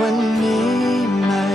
วันนี้ไม่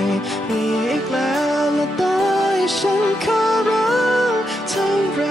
มีอีกแล้วและต่อให้ฉันขอร้องเท่าไร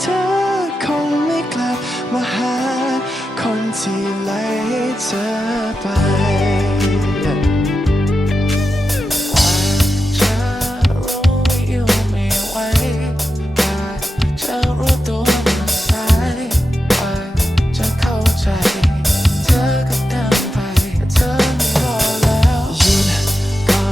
เธอคงไม่กลับมาหาคนที่ไล่เธอไป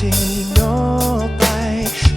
ที่โง่ไป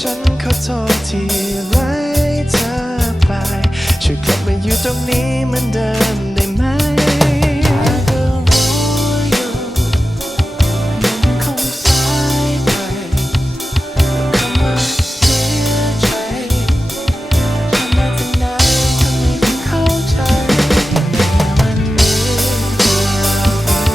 ฉันขอโทษที่ไล่เธอไปช่วยกลับมาอยู่ตรงนี้เหมือนเดิม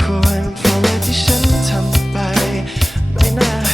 ควรเพราะอะไรที่ฉันทำไปไม่น่า